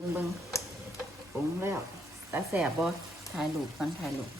เบิ่งเบิ่งปรุงแล้วตาแสบบ่ถ่ายรูปฟังถ่ายรูป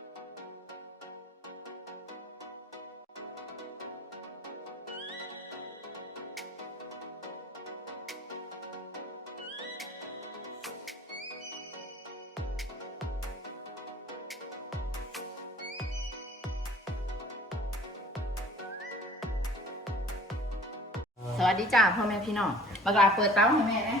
พี่น้องบักลาเปิดเตาให้แม่นะ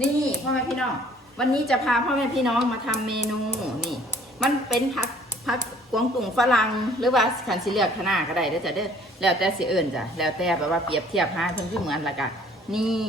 นี่พ่อแม่พี่น้อง วันนี้จะพาพ่อแม่พี่น้องมาทำเมนูนี่ มันเป็นผักผักกวางตุ่งฝรั่งหรือว่าขันสิเลือกขนาก็ได้เด้อจ้ะเด้อแล้วแต่สิเอิ่นจ้ะแล้วแต่แบบว่าเปรียบเทียบหาเพิ่นคือเหมือนละกะนี่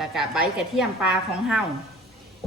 ละกะใบกระเทียมปลาของเฮา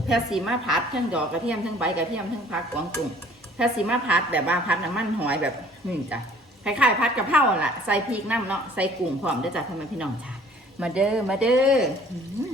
แพทสีมาผัดทั้งดอกกระเทียมทั้งใบกระเทียมทั้งผักกวางตุ่งแพทสีมาผัดแบบว่าผัดน้ำมันหอยแบบนี่จ้ะ คล้ายๆพัดกะเพราอะล่ะใส่พริกน้ำเนาะใส่กุ้งพร้อมเด้อจ้ะพ่อแม่พี่น้องจ้ามาเด้อมาเด้อหืม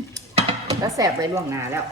แล้วแสบไปล่วงหน้าแล้ว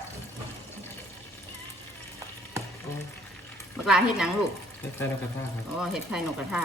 บักลาเฮ็ดหนังลูกเล็กใจนกกระทาครับอ๋อเฮ็ดไข่นกกระทา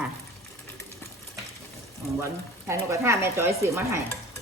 ของวันไข่นกกระทาแม่จอยซื้อมาให้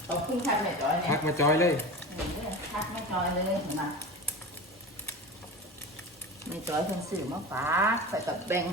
ขอบคุณค่ะแม่จอยเนี่ยพักมาจอยเลยทักแม่จอยเลยเห็นไหมแม่จอยเพิ่นซื้อมาฝากใส่กับแบง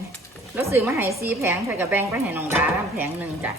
แล้วซื้อมาให้ซีแผงใส่กับแบงไปให้น้องดาลำแผงหนึ่งจ้ะ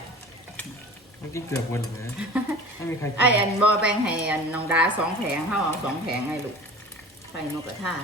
เมื่อกี้เกือบวนอยู่นะไม่มีใครกินไออันบอแบงให้อันน้องดาสองแผงเขาเอาสองแผงให้ลูกใส่นกกระทา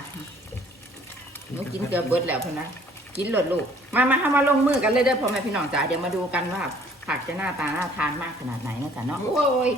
หนูกินเกือบเบิดแล้วเพิ่นนะกินหลดลูก มามาเข้ามาลงมือกันเลยเด้อพ่อแม่พี่น้องจ๋าเดี๋ยวมาดูกันว่าผักจะหน้าตาน่าทานมากขนาดไหนนะจ๊ะเนาะโอ้ย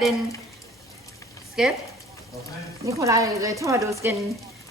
เดนสเก็ตนิโคลายเลยทอดดูสเกน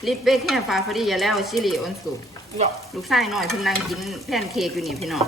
ลิปเบคแค่ฟาฟารียาแล้วชิลีออนสุลูกไส้หน่อยเพิ่นนั่งกินแพนเค้กอยู่นี่พี่น้อง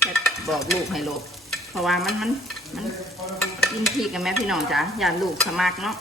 แค่บอกลูกให้ลบเพราะว่ามันมันมันกินพริกกันไหมพี่น้องจ๋าอย่าลูกสมักเนาะ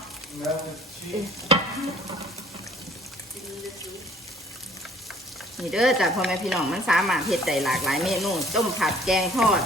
นี่เด้อจ้ะพ่อแม่พี่น้องมันสามารถเฮ็ดได้หลากหลายเมนูต้มผัดแกงทอด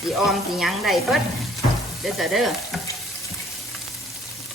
สีออมสีหยังได้เบิดเด้อจ้ะเด้อ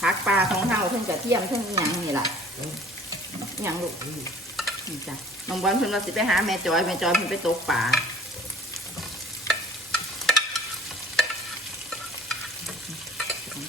ผักปลาของเฮาเพิ่งกระเทียมเพิ่งอิหยังนี่ล่ะ อิหยังลูกนี่จ้ะน้องบอลเพิ่นว่าสิไปหาแม่จอยแม่จอยเพิ่นไปตกปลา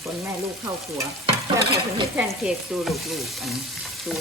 คนแม่ลูกเข้าครัวแค่แค่เพิ่งเฮ็ดแทนเค้กตูลูกๆอันตู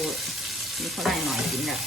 นี่เขาได้หน่อยกินแบบ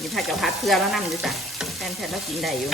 นี่ผัดกับพัดเพื่อแล้วนั่นดูจ้ะแทนแทนแล้วกินได้อยู่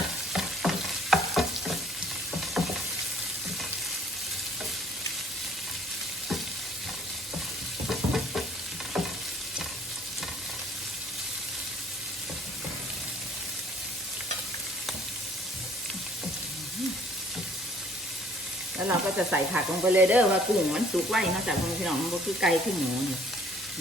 แล้วเราก็จะใส่ผักลงไปเลยเด้อว่ากุ้งมันสุกไว้เนอกจากพี่น้องมันก็คือไก่ขึ้นหมูนี่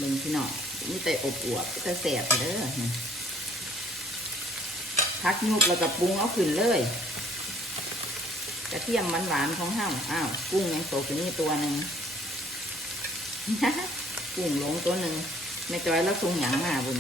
มึงพี่น้องนี่แต่อบอวบแต่แสบเด้อนี่พักยุบแล้วก็ปรุงเอาขึ้นเลยกระเทียมหวานๆของเฮาอ้าว กุ้งยังโตอยู่นี่ตัวหนึ่งกุ้งหลงตัวหนึ่งแม่จอยแล้วทรงหยังมาบุญ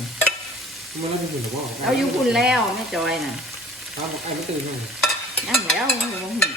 มันเราจะหุ่นหรือว่าเอาอยู่คุณแล้วแม่จอยน่ะตามไอ้ไม่ตื่นเลยยังแล้วมันบ่หุ่น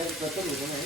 คนไปเราต้องอยู่ตรงไหน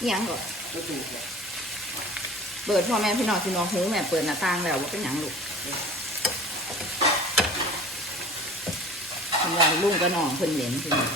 อิหยังก่อนประตูเนี่ยเปิดพ่อแม่พี่น้องพี่น้องหูแม่เปิดหน้าต่างแล้วว่าเป็นหยังลูกคุณยายลุงกับน้องเพิ่นเหลนพี่น้อง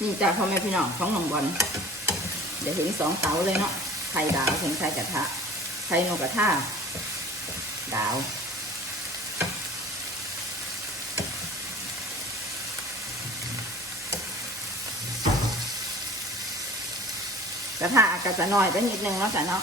นี่จ้าพ่อแม่พี่น้องของน้องบอลเดี๋ยวถึงสองเตาเลยเนาะไข่ดาวถึงไข่กระทะไข่นกกระทะดาว กระทะก็จะน้อยไปนิดนึงเนาะจ้ะเนาะ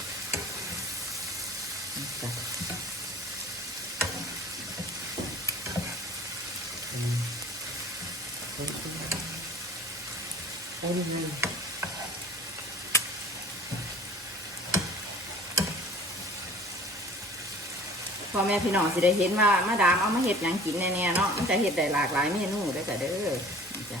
พ่อแม่พี่น้องสิได้เห็นว่ามาดามเอามาเห็ดหยังกินแน่ๆเนาะมันจะเห็ดได้หลากหลายเมนูได้อจ้ะเด้อนี่จ้ะ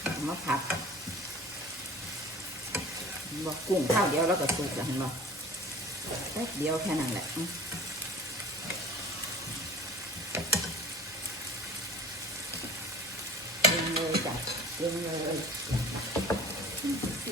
เอามาผัดเห็นบอกกุ้งข้าวเดียวแล้วก็สุกแล้วเห็นบอกแป๊บเดียวแค่นั้นแหละอืมเองเลยจ้ะเองเลย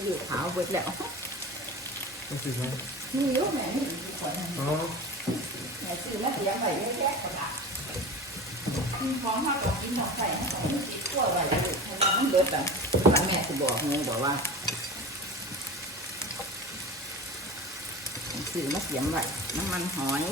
อยู่ขาวเบิดแล้วมันคือไหมนี่อยุ่แม่นี่อีกคนหนึ่ง อ๋อ แม่ซื้อมาเสียไปเยอะแยะกระดาษกินของข้าวของกินของใส่ห้ของติดตัวไว้ลูกเพราะว่ามันเบิดอะวันแม่จะบอกไงบอกว่าซื้อมาเสียมไว้น้ำมันหอย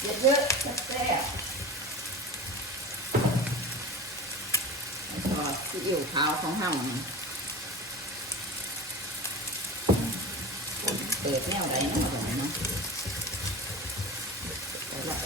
เยอะๆแซ่บๆแล้วก็ซีอิ๊วขาวของเฮาเปิดแนวใดเนาะแบบนี้เนาะ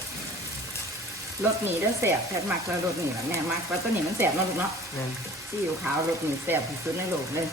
รถหนีได้แสบแพทย์มักแล้วรถหนีแล้วแม่มักแล้วตัวหนีมันแสบเนาะลูกเนาะนั่นซีอิ๊วขาวรถหนีแสบที่สุดในโลกเลย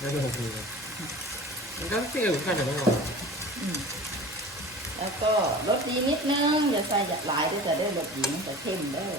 นั่นคือหกปีเลยมันก็เสี้ยวแค่ไหนต้องบอกอืมแล้วก็รสดีนิดนึงอย่าใส่หลายด้วยจะได้รสดีมันจะเข้มเด้อ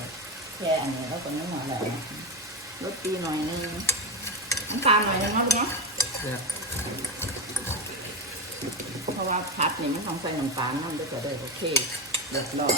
แค่อันนี้แล้วก็น้ำหน่อยแล้วรสดีหน่อยนึงน้ำตาลหน่อยนึงเนาะลูกเนาะเนี่ยเพ ราะว่าผัดนี่ไม่ต้องใส่น้ำตาลนั่นด้วยจะได้โอเคเรียบร้อย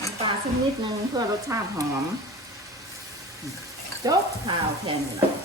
น้ำตาลสักนิดนึงเพื่อรสชาติหอมจบข้าวแค่นี้แหละ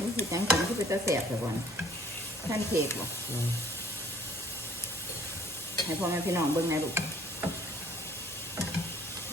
นี่คือจังกินที่เป็นตาแสบแต่วันแท่นเค้กบอืมให้พ่อแม่พี่น้องเบิ่งในลูก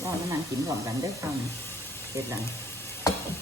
รอดมันนั่งกินพร้อมกันได้คำเจ็ดหลัง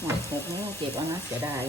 หมดหกนิ้วเก็บเอานะเสียดาย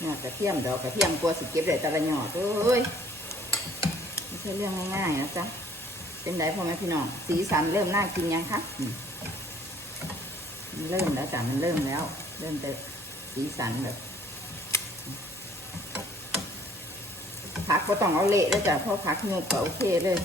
หยอดกระเทียมดอกกระเทียมกลัวสิเก็บได้แต่ละหยอดเอ้ยไม่ใช่เรื่องง่ายๆนะจ๊ะเป็นไรพ่อแม่พี่น้องสีสันเริ่มน่ากินยังคะมันเริ่มแล้วจ้ะมันเริ่มแล้ว เริ่มจะสีสันแบบผักก็ต้องเอาเละด้วจ้ะเพราะผักโยกก็โอเคเลย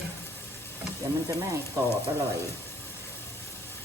เดี๋ยวมันจะไม่กรอบอร่อย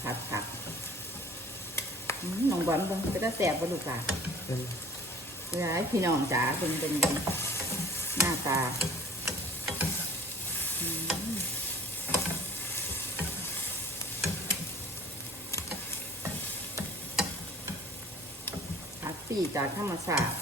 ผักผักน้องบอลเบิ่งไปตาแสบบ่ลูกค่ะเป็นเวลาให้พี่น้องจ๋าเป็นเป็นหน้าตาอืมผักสี่จากธรรมศาสตร์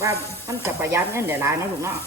ว่ามันกับประหยัดเงินเดี๋ยวร้ายนาะลูกเนาะ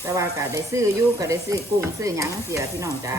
แต่ว่าก็ได้ซื้ออยู่ก็ได้ซื้อกุ้งซื้อหยังเสียพี่น้องจ๋า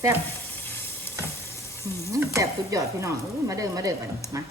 แซ่บแซ่บสุดยอดพี่น้องมาเด้อมาเด้อบันมา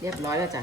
เรียบร้อยแล้วจ้ะ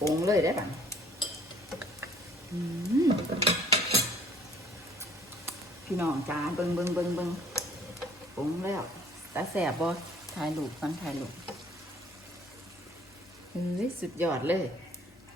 ปรุงเลยได้บันพี่น้องจ้าเบิงเบิงเบิงเบิงปรุงแล้วตาแสบบ่ถ่ายรูปกันถ่ายรูป เฮ้ยสุดยอดเลย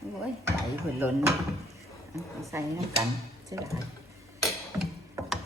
โอ้ยใส่ผลล้นเอาเอาใส่น้ำกันใช่ไหม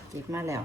เก็บมาแล้ว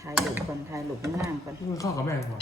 ถ่ายรูปก่อนถ่ายรูปงามๆก่อนที่มันเข้ากับแม่ก่อน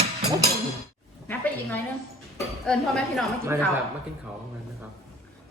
นับไปอีกหน่อยนึง เอิญพ่อแม่พี่น้องมากินไม่นะข้าวครับมากินเขาเหมือนกันนะครับ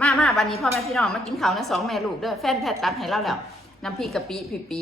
มามาวันนี้พ่อแม่พี่น้องมากินข้าวนะสองแม่ลูกเด้อแฟนแพทย์ตัดให้เราแล้วน้ำพริกกะปิปีปี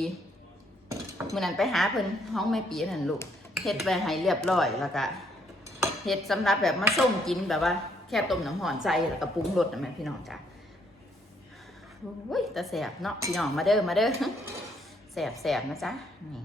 มื่อนั้นไปหาเพิ่นห้องแม่ปีนั่นลูก เฮ็ดไว้ให้เรียบร้อยแล้วก็เฮ็ดสำหรับแบบมาส่งกินแบบว่าแค่ต้มน้ำหอนใส่แล้วก็ปรุงรสนะแม่พี่น้องจ้ะโอ้ยแต่แสบเนาะพี่น้องมาเด้อมาเด้อแสบแสบนะจ๊ะนี่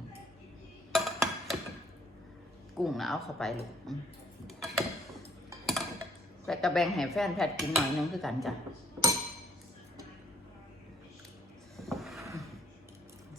กุ้งนะเอาเข้าไปลูกแต่กระแบงให้แฟนแพทกินหน่อยนึงคือกันจ้ะ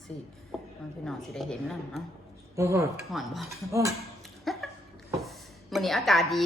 สิมันพี่น้องสิได้เห็นนั่นเอ้า โอ้โหหอนบ่โอ้วันนี้อากาศดี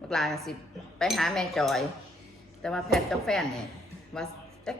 ลูกหลานก็สิไปหาแม่จอย แต่ว่าแพทย์กับแฟนเนี่ยว่าจะ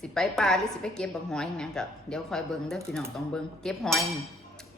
สิไปปลาหรือสิไปเก็บบักหอยเนี่ยก็เดี๋ยวคอยเบิ่งเด้อพี่น้องต้องเบิ่งเก็บหอยนี่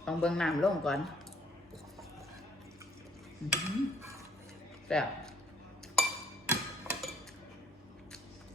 ต้องเบิ่งน้ำลงก่อนอื้อหือแต่บ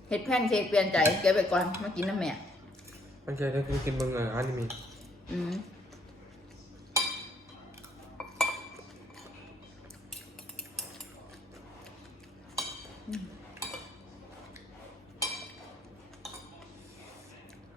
เฮ็ดแผ่นเค้กเปลี่ยนใจเก็บไปก่อนมากินน้ำแม่มันจะได้กินมึงอะอันนี้มีอืม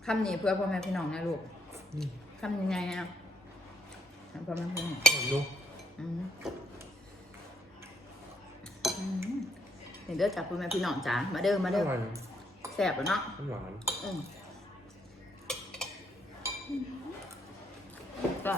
คำนี้เพื่อพ่อแม่พี่น้องนะลูกอืมคำยังไงนะให้พ่อแม่พี่น้องผมดูอืมอืมเดี๋ยวเด้อจับพ่อแม่พี่น้องจ๋ามาเด้อมาอเด้อร่อยแซ่บแล้วเนาะมันหวานอืมก็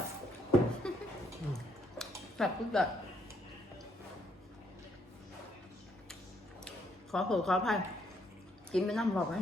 แบบทุกแบบ อโทษขออภัยกินไปน้ำบอกไว้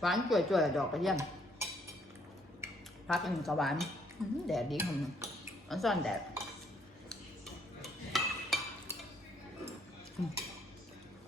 หวานจ่วยๆดอกกระเทียมพักอันก็หวานแดดดีคนนึงอันซ่อนแดด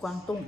กวางตุ้ง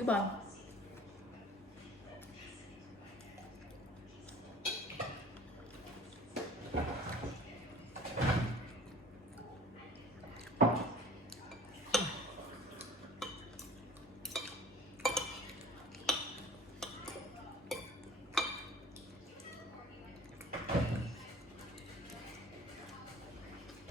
พี่บอล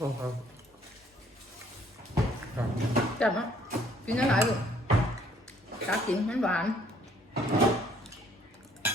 โอ้ครับครับจับมั้ยกินอะไรลูกตากินมันหวาน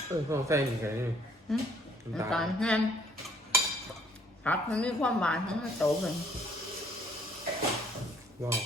เออต้องใส่อีกไงนี่อืมน้ำตาลแห้งผักมันมีความหวานของมันโตขึ้นว้าว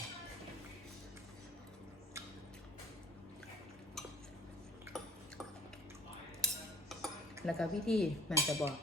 แล้วก็วิธีแม่จะบอก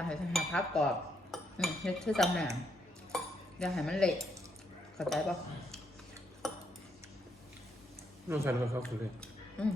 จะให้ทหารพักกรอบอืมเฮ็ดชื่อตำแหน่งอย่าให้มันเละเข้าใจปะน้องใส่ลงไปเข้าสุดเลยอืม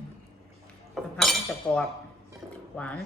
พักมันจะกรอบ หวาน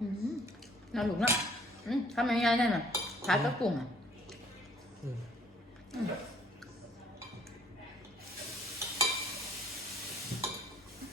อืมน่าหลุมละอืมทำยังไงนั่นน่ะทานกับกุ้งอะอืมอืม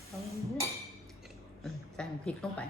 เอาอืมใส่พริกลงไป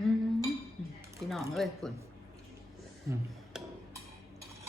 อืมพี่น้องเลยคุณอืม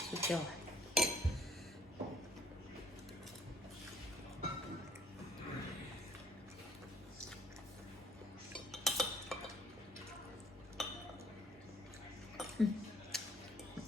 สุดยอด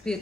พริก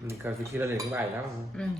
มันก็คือที่เราเรียนไปแล้วอืม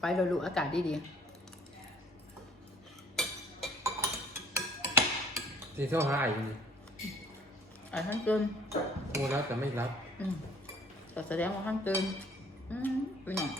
ไปเราดูอากาศดีดีที่เท่าหาอีกนี่ๆอะท่านเกินโอ้แล้วแต่ไม่รับ อืมก็แสดงว่าท่านเกินอืมไปหน่อย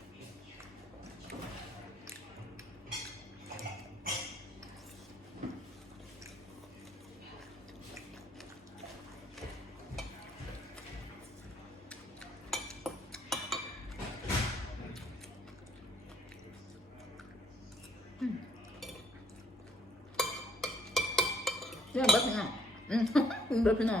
เรื่องเบิร์ดพี่น้องอืมเบิร์ดพี่น้อง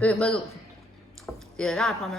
เออเบิร์ดลูกเสียราดพอไหม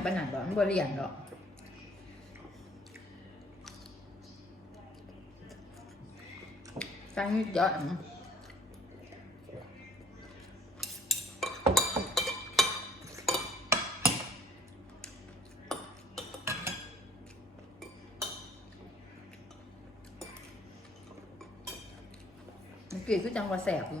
นันดอกมันบริเลียนดอกตั้งนิดเดียวอะมันกลิ่นก็จังว่าแสบอยู่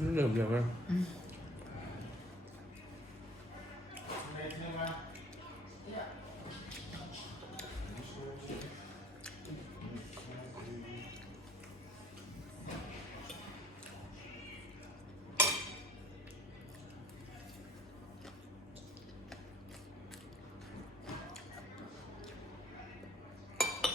มันเหลือมเหลือมมั้ยยิ้มหน่อยไปเ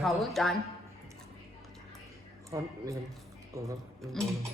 ขาจานคอนนี่กันโกงครับโกงครับ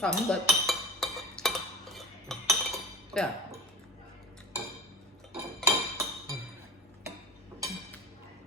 สองเบิดเจ้า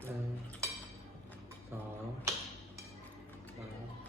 หนึ่งสองสาม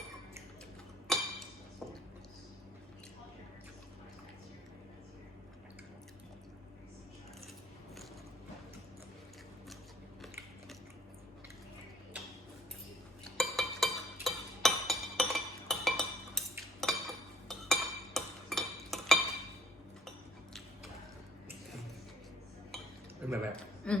เป็น แบบแบบอืม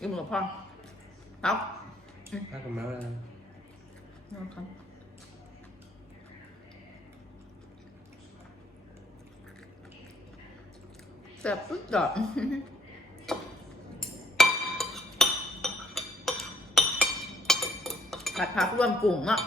ยิ้มกับพ่อเอาถ้ากับแมวแล้วเอาครับแซ่บปึ๊ดดอกผัดผักรวมกุ้งอะ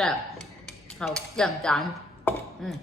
แซ่บเขาเกี่ยงจานอืม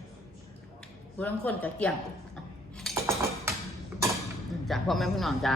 ผู้ลังคนจะเกี่ยงจ้ะพ่อแม่พี่น้องจ้า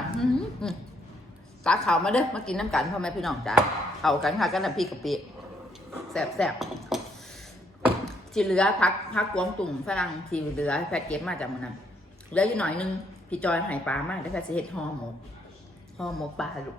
ตาขาวมาเด้อมากินน้ำกันพ่อแม่พี่น้องจ้าเอากันค่ะกันน้ำพริกกะปิแซ่บแซ่บทีเหลือพักพักกวงตุ่มฝรั่งทีเหลือแพทเก็บมาจากมันนั้นเหลืออยู่หน่อยนึงพี่จอยหายปลามากแล้วแพทเฮ็ดห่อหมกห่อหมกปลาลูก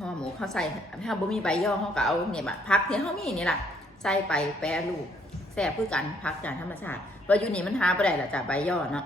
ห่อหมกเขาใส่ถ้าบ่มีใบย่อเขาก็เอาเนี่ยแบบพักเที่เขามีนี่แหละ ใส่ไปแปรรูปแซ่บพือกันพักจากธรรมชาติว่าอยู่นี่มันหาบ่ได้ละจากใบย่อเนาะ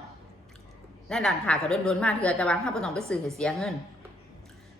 แน่ด่านขาก็โดนๆมากเถื่อแต่ว่าเขาบ่ต้องไปซื้อให้เสียเงิน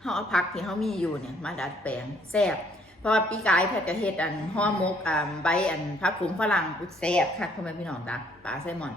เขาเอาผักที่เขามีอยู่เนี่ยมาดัดแปลงแซ่บเพราะว่าปีกายแพทย์จะเฮ็ดอันห่อมกอ่าใบอันผักขุมฝรั่งอุ๊ยแซ่บค่ะพ่อแม่พี่น้องจ้ะปลาแซมอน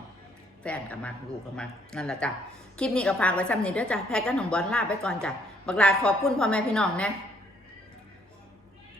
แฟนกับมาลูกกับมานั่นแหละจ้ะคลิปนี้ก็ฝากไว้ซ้ำนี้เด้อจ้ะแพทย์กัน้องบอลลาไปก่อนจ้ะบักลาขอบคุณพ่อแม่พี่น้องนะ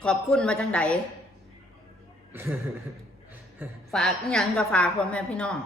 ขอบคุณมาจังใด ฝากอหยังก็ฝากพ่อแม่พี่น้อง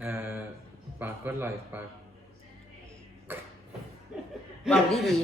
เอ่อปากก็ไหลปากเบาดีดี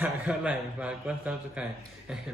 ปากก็ไหลปากก็ซับสไครต์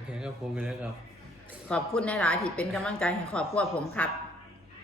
แพ้กับผมไปแล้วครับๆขอบคุณในหลายๆที่เป็นกำลังใจให้ครอบครัวผมครับ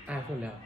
อ้าวพูดแล้ว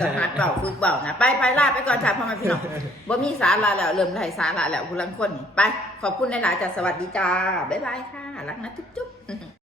สหัดเบาฝึกเบานะไปไปลาไปก่อนจ้ะพ่อแม่พี่น้องบ่มีสาระแล้วเริ่มไร้สาระแล้วคุณลังคนนี่ไป ขอบคุณในหลายๆจ้ะสวัสดีจ้าบ๊ายบายค่ะรักนะจุ๊บจุ๊บ